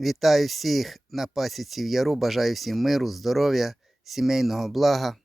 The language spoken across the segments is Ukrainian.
Вітаю всіх на пасіці в Яру. Бажаю всім миру, здоров'я, сімейного блага.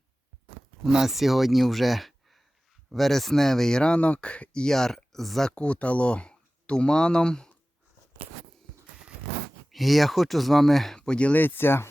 У нас сьогодні вже вересневий ранок. Яр закутало туманом. І я хочу з вами поділитися,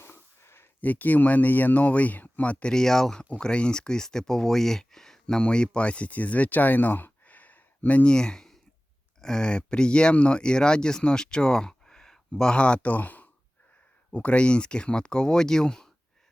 який в мене є новий матеріал української степової на моїй пасіці. Звичайно, мені е, приємно і радісно, що багато українських матководів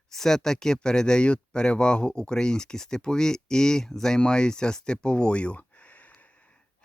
все-таки передають перевагу українській степові і займаються степовою.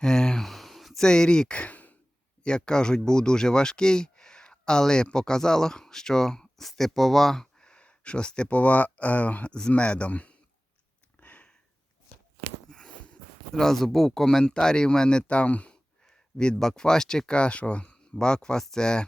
Е, Цей рік, як кажуть, був дуже важкий, але показало, що степова, що степова е, з медом. Зразу був коментарій в мене там від бакфащика, що бакфас це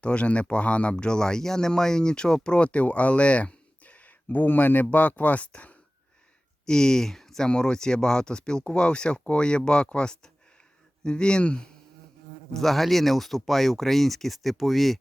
теж непогана бджола. Я не маю нічого проти, але був у мене бакваст. І в цьому році я багато спілкувався, в кого є бакваст. Він взагалі не уступає українській степові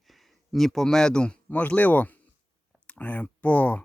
ні по меду. Можливо, е, по,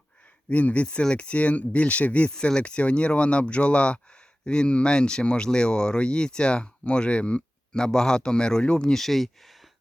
він відселекціон... більше відселекціонірована бджола, він менше, можливо, роїться, може набагато миролюбніший.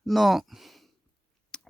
Ну,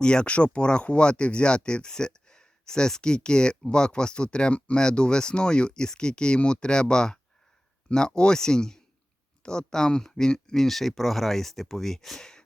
якщо порахувати, взяти все, все скільки баквасту треба меду весною і скільки йому треба на осінь, то там він, він ще й програє степові.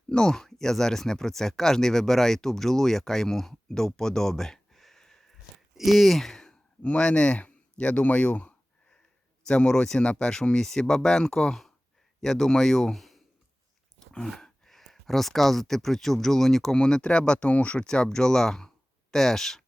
Ну, я зараз не про це. Кожен вибирає ту бджолу, яка йому до вподоби. І в мене, я думаю, в цьому році на першому місці Бабенко. Я думаю, розказувати про цю бджолу нікому не треба, тому що ця бджола теж,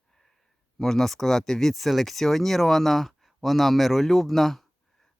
можна сказати, відселекціонірована, вона миролюбна,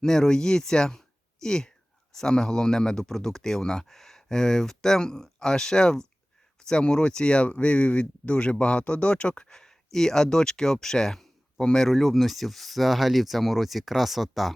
не роїться і саме головне медопродуктивна. Е, а ще в цьому році я вивів дуже багато дочок, і а дочки обше по миролюбності взагалі в цьому році красота.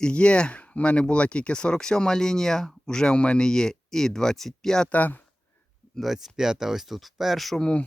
Є, в мене була тільки 47 лінія, вже у мене є і 25. 25 ось тут в першому.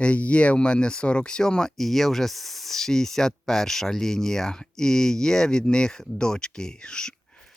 Е, Є у мене 47 і є вже 61 лінія. І є від них дочки.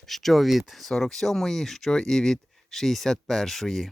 Що від 47, що і від 61. -ї.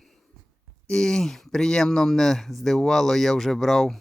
І приємно мене здивувало, я вже брав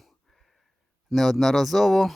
неодноразово.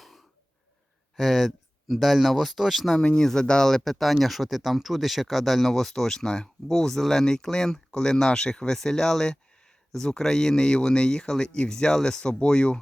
Дальньовосточна. Мені задали питання, що ти там чудиш, яка дальньовосточна. Був зелений клин, коли наших виселяли з України, і вони їхали і взяли з собою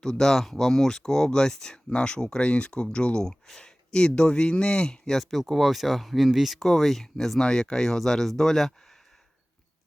туди, в Амурську область, нашу українську бджолу. І до війни я спілкувався, він військовий, не знаю, яка його зараз доля.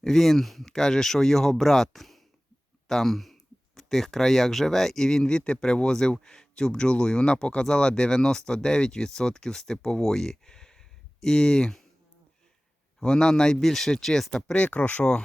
Він каже, що його брат там в тих краях живе, і він відти привозив цю бджолу. І вона показала 99% степової. І вона найбільше чиста. Прикро, що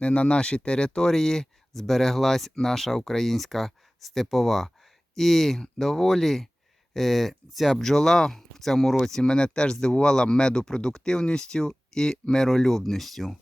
не на нашій території збереглась наша українська степова. І доволі е, ця бджола в цьому році мене теж здивувала медопродуктивністю і миролюбністю.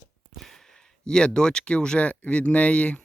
Є дочки вже від неї.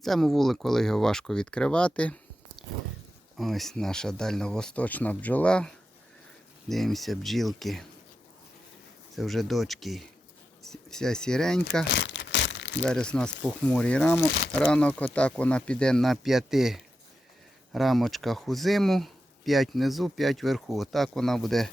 Цьому вулику його важко відкривати. Ось наша дальньовосточна бджола. Дивимося бджілки. Це вже дочки. Вся сіренька. Зараз у нас похмурий ранок. Отак вона піде на п'яти рамочках у зиму. П'ять внизу, п'ять вверху. Отак вона буде.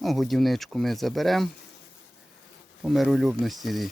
Ну, годівничку ми заберемо по миролюбності.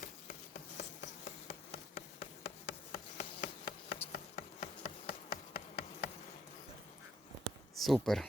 Супер.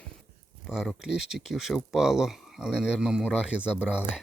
Пару кліщиків ще впало, але, мабуть, мурахи забрали.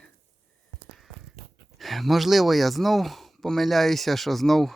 Можливо, я знов помиляюся, що знов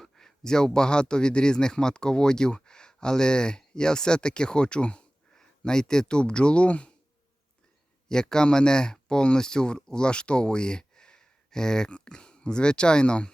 взяв багато від різних матководів, але я все-таки хочу знайти ту бджолу, яка мене повністю влаштовує. Е, Звичайно,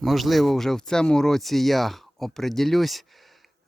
можливо, вже в цьому році я оприділюсь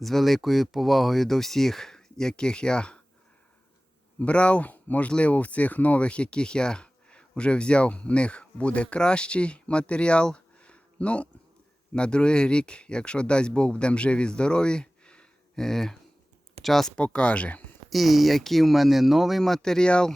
з великою повагою до всіх, яких я брав. Можливо, в цих нових, яких я вже взяв, в них буде кращий матеріал. Ну, на другий рік, якщо дасть Бог, будемо живі, здорові, е, час покаже. І який в мене новий матеріал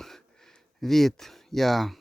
від я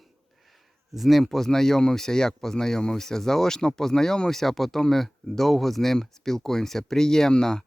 з ним познайомився, як познайомився, заочно познайомився, а потім ми довго з ним спілкуємося. Приємна,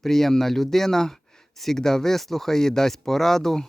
приємна людина, завжди вислухає, дасть пораду.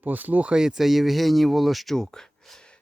Послухає це Євгеній Волощук.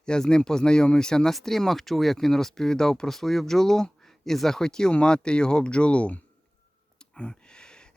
Я з ним познайомився на стрімах, чув, як він розповідав про свою бджолу і захотів мати його бджолу.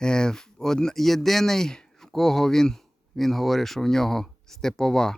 Е, Єдиний, в кого він, він говорить, що в нього степова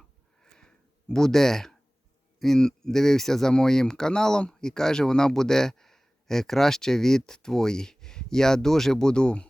буде. Він дивився за моїм каналом і каже, вона буде е, краще від твоєї. Я дуже буду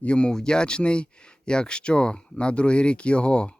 йому вдячний, якщо на другий рік його,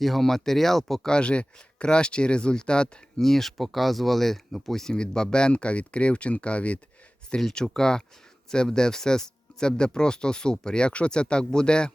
його матеріал покаже кращий результат, ніж показували, допустим, від Бабенка, від Кривченка, від Стрільчука. Це буде все, це буде просто супер. Якщо це так буде,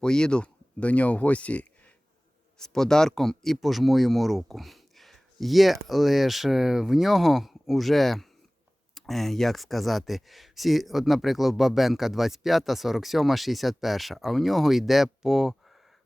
поїду до нього в гості з подарком і пожму йому руку. Є лише в нього вже, як сказати, всі, от, наприклад, Бабенка 25, 47, 61, а в нього йде по,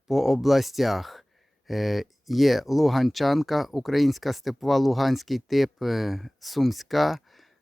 по областях. Е, Є Луганчанка, українська степова, луганський тип, е, Сумська,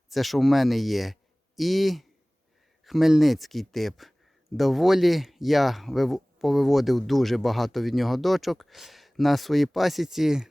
це що в мене є. І Хмельницький тип. Доволі я повиводив дуже багато від нього дочок. На своїй пасіці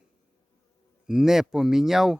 не поміняв.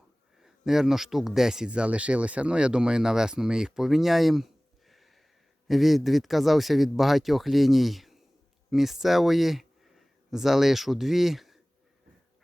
Навірно, штук 10 залишилося. Ну, я думаю, на весну ми їх поміняємо. Від, відказався від багатьох ліній місцевої. Залишу дві,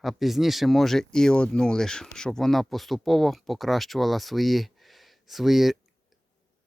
а пізніше, може, і одну лиш, щоб вона поступово покращувала свої, свої,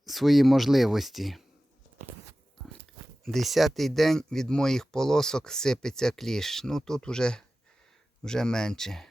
свої можливості. Десятий день від моїх полосок сипеться кліщ. Ну тут вже, вже менше.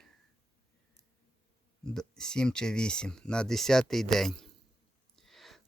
Д- Сім чи вісім на десятий день.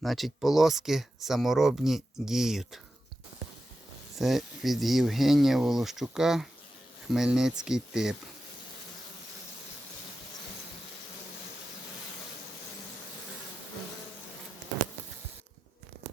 Значить, полоски саморобні діють. Це від Євгенія Волощука, Хмельницький тип.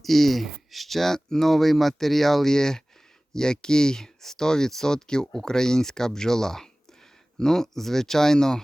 І ще новий матеріал є, який 100% українська бджола. Ну, звичайно,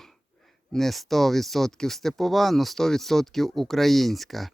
не 100% степова, але 100% українська.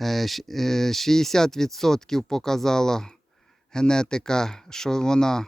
Е, щ- е, 60% показала генетика, що вона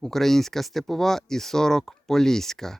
українська степова і 40 поліська.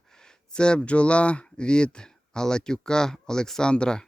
Це бджола від Галатюка Олександра,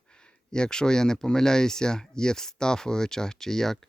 якщо я не помиляюся, Євстафовича чи як.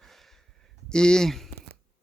І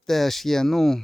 теж є, ну,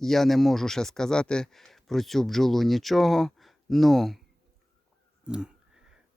я не можу ще сказати про цю бджолу нічого. Ну,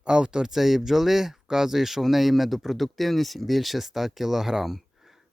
автор цієї бджоли вказує, що в неї медопродуктивність більше 100 кг.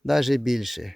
Навіть більше.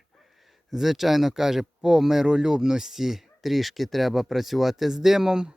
Звичайно, каже, по миролюбності трішки треба працювати з димом,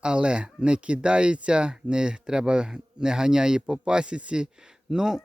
але не кидається, не треба, не ганяє по пасіці. Ну,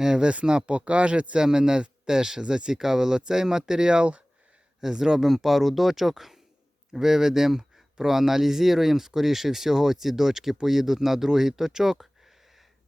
е, весна покаже. Це мене теж зацікавило цей матеріал. Зробимо пару дочок, виведемо, проаналізуємо. Скоріше всього, ці дочки поїдуть на другий точок.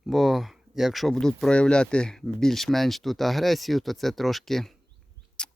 Бо якщо будуть проявляти більш-менш тут агресію, то це трошки,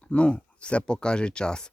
ну, все покаже час.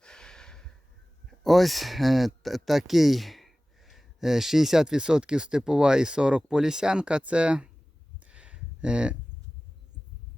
Ось е, такий е, 60% степова і 40 полісянка. Це, е,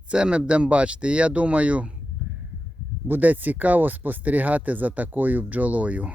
це ми будемо бачити. Я думаю, буде цікаво спостерігати за такою бджолою.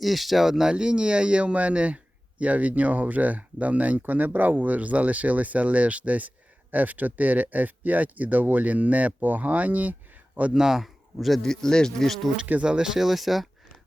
І ще одна лінія є в мене. Я від нього вже давненько не брав, залишилося лише десь F4, F5 і доволі непогані. Одна, вже дві, лише дві штучки залишилося,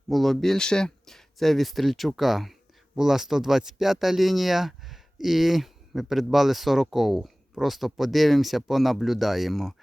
було більше. Це від Стрільчука. Була 125 лінія і ми придбали 40. Просто подивимося, понаблюдаємо,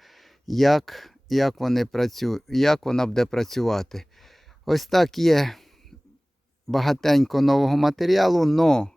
як, як, вони працюють, як вона буде працювати. Ось так є багатенько нового матеріалу, но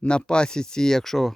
на пасіці, якщо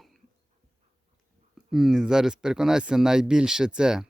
зараз переконатися, найбільше це,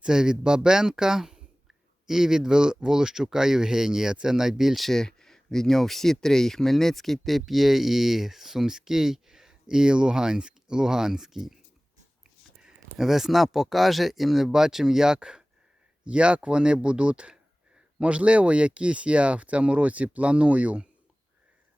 це від Бабенка і від Волощука Євгенія. Це найбільше від нього всі три. І Хмельницький тип є, і Сумський, і Луганський. Луганський. Весна покаже, і ми бачимо, як, як вони будуть. Можливо, якісь я в цьому році планую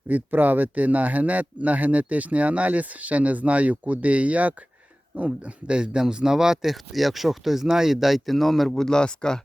відправити на, генет, на генетичний аналіз. Ще не знаю, куди і як. Ну, десь будемо знавати. Якщо хтось знає, дайте номер, будь ласка,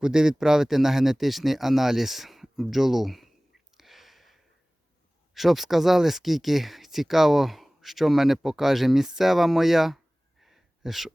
куди відправити на генетичний аналіз бджолу. Щоб сказали, скільки цікаво, що мене покаже місцева моя,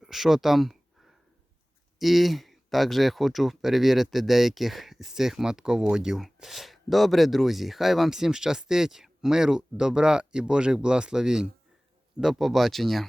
що там. І також я хочу перевірити деяких з цих матководів. Добре, друзі, хай вам всім щастить, миру, добра і Божих благословінь. До побачення.